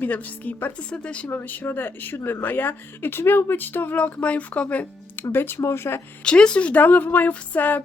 Witam wszystkich bardzo serdecznie, mamy środę 7 maja i czy miał być to vlog majówkowy? Być może. Czy jest już dawno po majówce?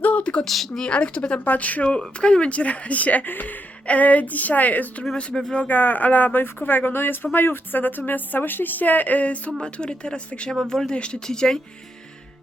No, tylko 3 dni, ale kto by tam patrzył? W każdym razie. E, dzisiaj zrobimy sobie vloga ala majówkowego, no jest po majówce, natomiast całe szczęście e, są matury teraz, także ja mam wolny jeszcze tydzień.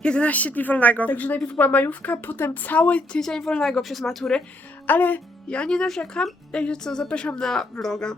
11 dni wolnego. Także najpierw była majówka, potem cały tydzień wolnego przez matury, ale ja nie narzekam, także co, zapraszam na vloga.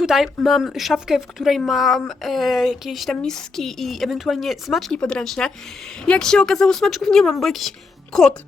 Tutaj mam szafkę, w której mam e, jakieś tam miski i ewentualnie smaczki podręczne. Jak się okazało, smaczków nie mam, bo jakiś kot.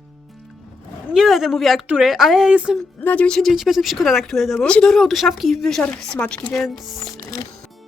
Nie będę mówiła, który, ale jestem na 99% przekonana, który to był. się dorwał do szafki i wyżarł smaczki, więc...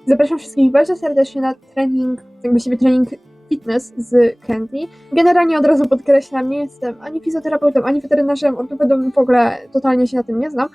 Zapraszam wszystkich bardzo serdecznie na trening, tak właściwie trening fitness z Candy. Generalnie od razu podkreślam, nie jestem ani fizjoterapeutą, ani weterynarzem, ortopedą, w ogóle totalnie się na tym nie znam.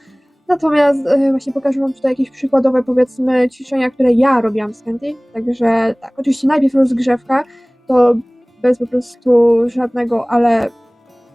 Natomiast e, właśnie pokażę Wam tutaj jakieś przykładowe, powiedzmy, ćwiczenia, które ja robiłam z Candy. Także tak, oczywiście najpierw rozgrzewka, to bez po prostu żadnego, ale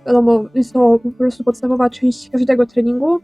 wiadomo, jest to po prostu podstawowa część każdego treningu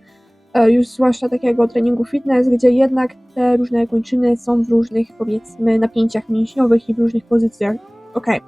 e, już zwłaszcza takiego treningu fitness, gdzie jednak te różne kończyny są w różnych, powiedzmy, napięciach mięśniowych i w różnych pozycjach. Okej.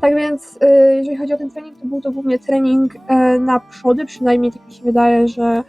Tak więc, e, jeżeli chodzi o ten trening, to był to głównie trening na przody, przynajmniej tak mi się wydaje, że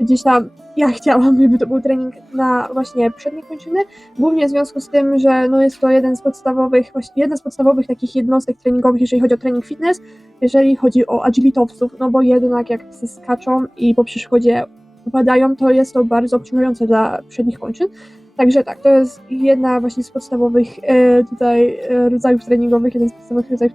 gdzieś tam ja chciałam, żeby to był trening na właśnie przednie kończyny, głównie w związku z tym, że no jest to jeden z podstawowych, jedna z podstawowych takich jednostek treningowych, jeżeli chodzi o trening fitness, jeżeli chodzi o agilitowców, no bo jednak jak psy skaczą i po przeszkodzie upadają, to jest to bardzo obciążające dla przednich kończyn. Także tak, to jest jedna właśnie z podstawowych e, tutaj e, rodzajów treningowych, jeden z podstawowych rodzajów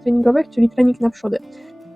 treningowych, czyli trening na przody.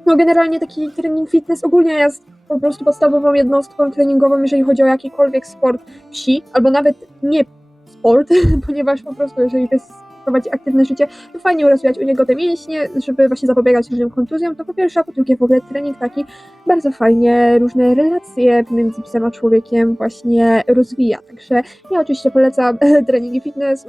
No generalnie taki trening fitness ogólnie jest po prostu podstawową jednostką treningową, jeżeli chodzi o jakikolwiek sport psi, albo nawet nie sport, ponieważ po prostu jeżeli pies prowadzi aktywne życie, to fajnie rozwijać u niego te mięśnie, żeby właśnie zapobiegać różnym kontuzjom, to po pierwsze, a po drugie w ogóle trening taki bardzo fajnie różne relacje między psem a człowiekiem właśnie rozwija. Także ja oczywiście polecam treningi fitness,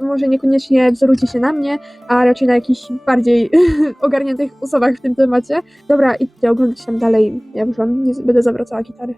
może niekoniecznie wzorujcie się na mnie, a raczej na jakichś bardziej ogarniętych osobach w tym temacie. Dobra, idźcie oglądać tam dalej, ja już wam nie będę zawracała gitary.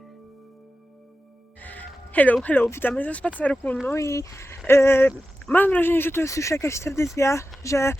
Hello, hello, witamy ze spacerku. No i e, mam wrażenie, że to jest już jakaś tradycja, że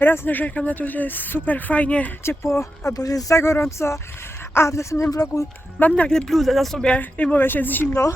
raz narzekam na to, że jest super fajnie, ciepło, albo że jest za gorąco, a w następnym vlogu mam nagle bluzę na sobie i mówię, że jest zimno.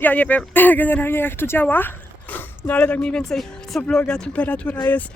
Ja nie wiem generalnie jak to działa, no ale tak mniej więcej co vloga temperatura jest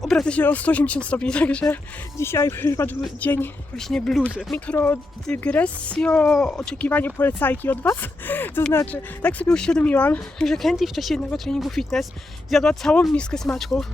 obraca się o 180 stopni, także dzisiaj przypadł dzień właśnie bluzy. Mikrodygresjo, oczekiwanie polecajki od Was. To znaczy, tak sobie uświadomiłam, że Candy w czasie jednego treningu fitness zjadła całą miskę smaczków.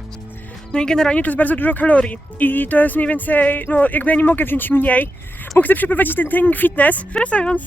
No i generalnie to jest bardzo dużo kalorii. I to jest mniej więcej, no jakby ja nie mogę wziąć mniej, bo chcę przeprowadzić ten trening fitness. Wracając,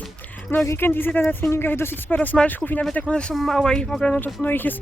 no Candy zjada na treningach dosyć sporo smaczków i nawet jak one są małe i w ogóle, no to no ich jest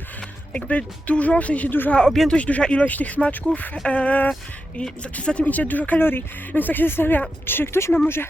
jakby dużo, w sensie duża objętość, duża ilość tych smaczków e, i za, za tym idzie dużo kalorii. Więc tak się zastanawiam, czy ktoś ma może...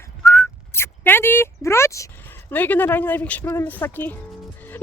Candy, wróć! No i generalnie największy problem jest taki,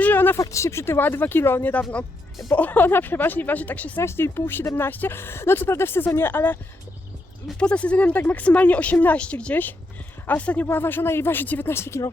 że ona faktycznie przytyła 2 kilo niedawno. Bo ona przeważnie waży tak 16,5-17. No co prawda w sezonie, ale poza sezonem tak maksymalnie 18 gdzieś. A ostatnio była ważona i waży 19 kilo.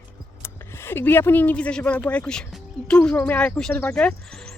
Jakby ja po niej nie widzę, żeby ona była jakoś dużo, miała jakąś nadwagę.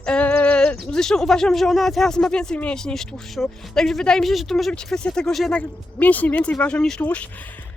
Eee, zresztą uważam, że ona teraz ma więcej mięśni niż tłuszczu. Także wydaje mi się, że to może być kwestia tego, że jednak mięśnie więcej ważą niż tłuszcz.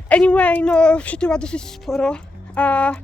Anyway, no przytyła dosyć sporo. A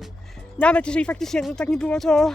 nawet jeżeli faktycznie no, tak nie było, to.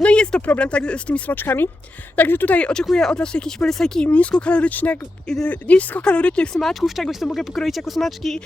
No jest to problem tak z tymi smaczkami. Także tutaj oczekuję od Was jakiejś polecajki niskokalorycznych, niskokalorycznych smaczków, czegoś co mogę pokroić jako smaczki.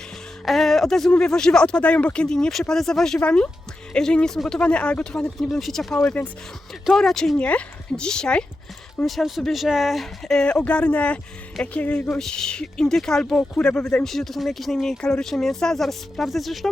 E, od razu mówię, warzywa odpadają, bo candy nie przepada za warzywami. Jeżeli nie są gotowane, a gotowane pewnie będą się ciapały, więc to raczej nie. Dzisiaj myślałam sobie, że e, ogarnę jakiegoś indyka albo kurę, bo wydaje mi się, że to są jakieś najmniej kaloryczne mięsa. Zaraz sprawdzę zresztą.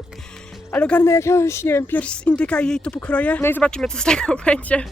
Ale ogarnę jakiegoś, nie wiem, pierś z indyka i jej to pokroję. No i zobaczymy, co z tego będzie.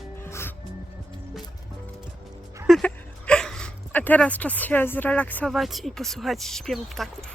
A teraz czas się zrelaksować i posłuchać śpiewu ptaków.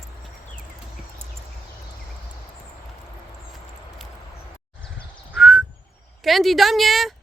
Candy, do mnie!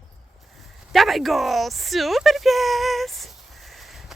Dawaj go! Super pies!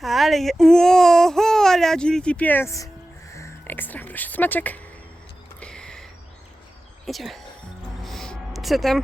Ale je... Łoho, ale agility pies! Ekstra, proszę, smaczek. Idziemy. Co tam?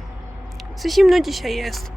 Co zimno dzisiaj jest?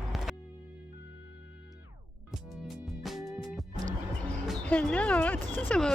Hello, a co za mało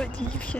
się?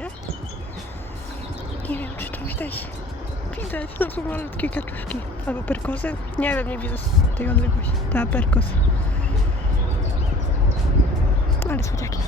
Nie wiem, czy to widać. Widać, no są malutkie kaczuszki. Albo perkosy? Nie wiem, nie widzę z tej odległości. Ta perkos. Ale słodziaki.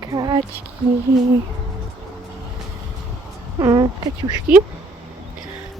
Kaczki. Mm, kaciuszki.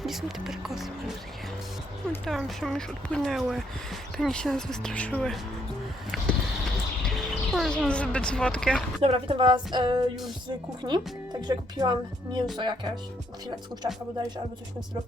Gdzie są te perkosy malutkie? No tam są już odpłynęły. Pewnie się nas wystraszyły. One są zbyt słodkie. Dobra, witam was e, już z kuchni. Także kupiłam mięso jakieś. Filet z kurczaka bodajże, albo coś w tym stylu.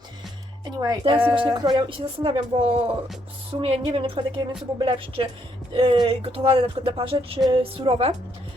Anyway, teraz Eee. właśnie kroję i się zastanawiam, bo w sumie nie wiem na przykład jakie mięso byłoby lepsze, czy e, gotowane na przykład na parze, czy surowe.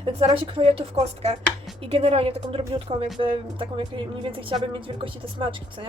Więc na razie kroję to w kostkę. I generalnie taką drobniutką, jakby taką, jak mniej więcej chciałabym mieć wielkości te smaczki, co nie?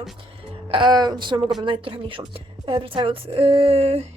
E, zresztą mogłabym nawet trochę mniejszą. E, wracając. E,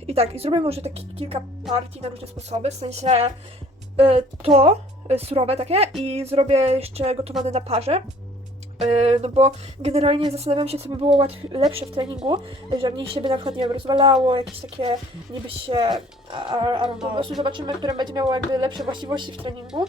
I tak, i zrobię może taki kilka partii na różne sposoby, w sensie e, to e, surowe takie i zrobię jeszcze gotowane na parze. E, No bo generalnie zastanawiam się, co by było lepsze w treningu, że mniej się by na przykład nie wiem, rozwalało, jakieś takie niby się, a- po prostu zobaczymy, które będzie miało jakby lepsze właściwości w treningu.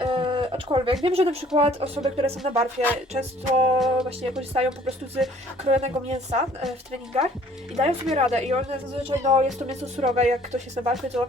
E, aczkolwiek wiem, że na przykład osoby, które są na barfie, często właśnie korzystają po prostu z krojonego mięsa e, w treningach i dają sobie radę i one zazwyczaj, no jest to mięso surowe, jak ktoś jest na barfie, to,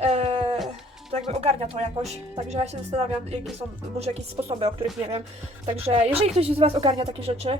e, jakby ogarnia to jakoś, także ja się zastanawiam, jakie są może jakieś sposoby, o których nie wiem. Także jeżeli ktoś z Was ogarnia takie rzeczy,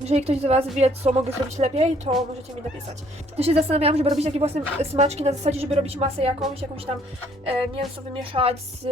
jeżeli ktoś z Was wie, co mogę zrobić lepiej, to możecie mi napisać. Ja się zastanawiałam, żeby robić takie własne smaczki na zasadzie, żeby robić masę jakąś, jakąś tam e, mięso wymieszać z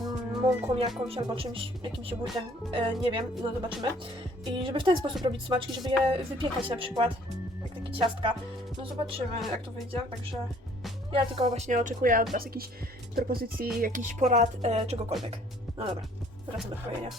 mm, mąką jakąś albo czymś, jakimś jogurtem, e, nie wiem, no zobaczymy. I żeby w ten sposób robić smaczki, żeby je wypiekać na przykład, jak takie ciastka. No zobaczymy, jak to wyjdzie, także ja tylko właśnie oczekuję od Was jakichś propozycji, jakichś porad, e, czegokolwiek. No dobra, wracam do krojenia.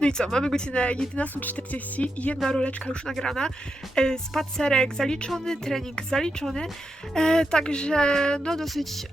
No i co, mamy godzinę 11.40 i jedna roleczka już nagrana. E, spacerek zaliczony, trening zaliczony. E, także no dosyć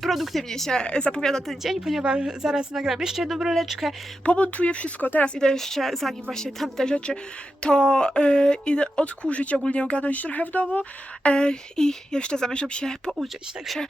produktywnie się zapowiada ten dzień, ponieważ zaraz nagram jeszcze jedną roleczkę, pomontuję wszystko, teraz idę jeszcze, zanim właśnie tamte rzeczy, to e, idę odkurzyć, ogólnie ogarnąć trochę w domu e, i jeszcze zamierzam się pouczyć, także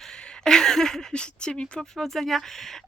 życzcie mi powodzenia,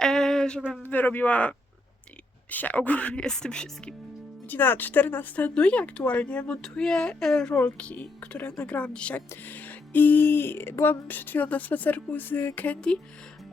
e, żebym wyrobiła się ogólnie z tym wszystkim. Godzina 14, no i aktualnie montuję rolki, które nagrałam dzisiaj. I byłam przed chwilą na spacerku z Candy.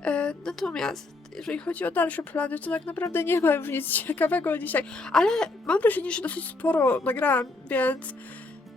E, natomiast jeżeli chodzi o dalsze plany, to tak naprawdę nie ma już nic ciekawego dzisiaj. Ale mam wrażenie, że dosyć sporo nagrałam, więc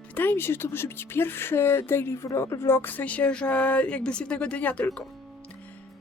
wydaje mi się, że to może być pierwszy daily vlog w sensie, że jakby z jednego dnia tylko.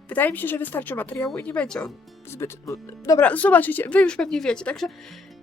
Wydaje mi się, że wystarczy materiału i nie będzie on zbyt nudny. Dobra, zobaczycie, wy już pewnie wiecie, także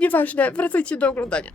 nieważne, wracajcie do oglądania.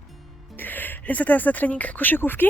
Lecę teraz na trening koszykówki.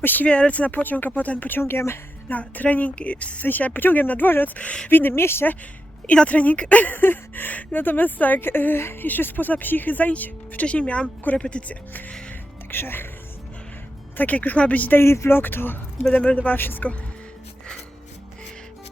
Właściwie lecę na pociąg, a potem pociągiem na trening, w sensie pociągiem na dworzec w innym mieście i na trening. Natomiast tak, y, jeszcze spoza psich zajęć wcześniej miałam korepetycję. Także tak jak już ma być daily vlog, to będę meldowała wszystko.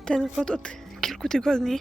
Ten kot od kilku tygodni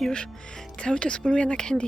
już cały czas poluje na Candy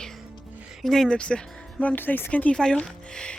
i na inne psy. Mam tutaj z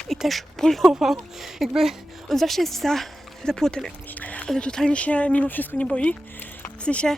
i też polował. Jakby on zawsze jest za, za płotem jakimś, ale totalnie się mimo wszystko nie boi. W sensie,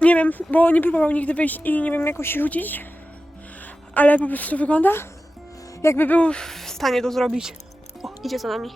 nie wiem, bo nie próbował nigdy wyjść i nie wiem jakoś rzucić, ale po prostu wygląda jakby był w stanie to zrobić. O, idzie za nami.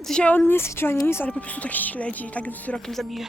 W sensie on nie syczy ani nic, ale po prostu tak śledzi tak wzrokiem zabija.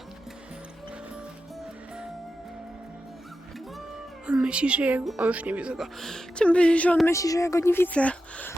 On myśli, że ja... O, już nie widzę go. Chciałbym powiedzieć, że on myśli, że ja go nie widzę,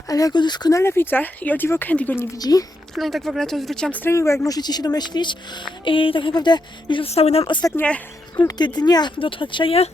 ale ja go doskonale widzę i o dziwo Candy go nie widzi. No i tak w ogóle to zwróciłam z treningu, jak możecie się domyślić. I tak naprawdę już zostały nam ostatnie punkty dnia do toczenia.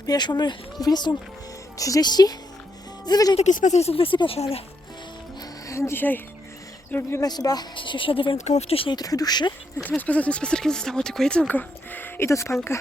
Ponieważ mamy 20.30. Zazwyczaj taki spacer jest o 21, ale dzisiaj robimy sobie w sensie wsiadę wyjątkowo wcześniej, trochę dłuższy. Natomiast poza tym spacerkiem zostało tylko jedzonko i do spanka.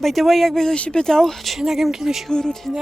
By the way, jakby ktoś się pytał, czy nagram kiedyś rutynę,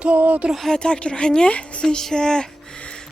to trochę tak, trochę nie. W sensie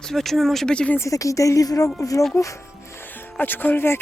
zobaczymy, może będzie więcej takich daily vlog- vlogów. Aczkolwiek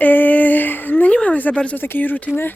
yy, no nie mamy za bardzo takiej rutyny.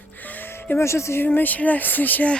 Ja może coś wymyślę, w sensie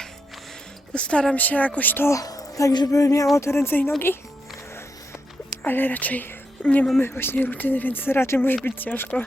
postaram się jakoś to tak, żeby miało to ręce i nogi. Ale raczej nie mamy właśnie rutyny, więc raczej może być ciężko.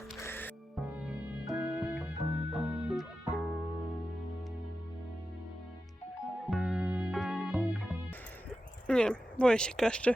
Boję się kleszczy.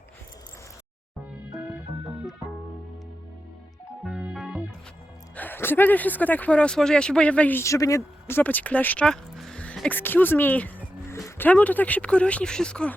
Czy będzie wszystko tak porosło, że ja się boję wejść, żeby nie złapać kleszcza? Excuse me. Czemu to tak szybko rośnie wszystko?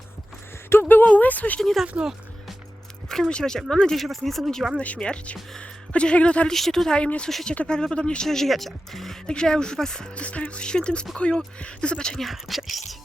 Tu było łysło jeszcze niedawno. W każdym razie, mam nadzieję, że was nie zanudziłam na śmierć. Chociaż jak dotarliście tutaj i mnie słyszycie, to prawdopodobnie jeszcze żyjecie. Także ja już was zostawiam w świętym spokoju. Do zobaczenia. Cześć.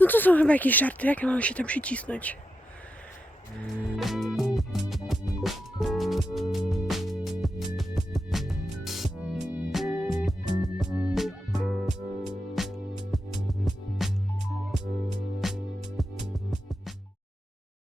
No to są chyba jakieś żarty, jak ja mam się tam przycisnąć?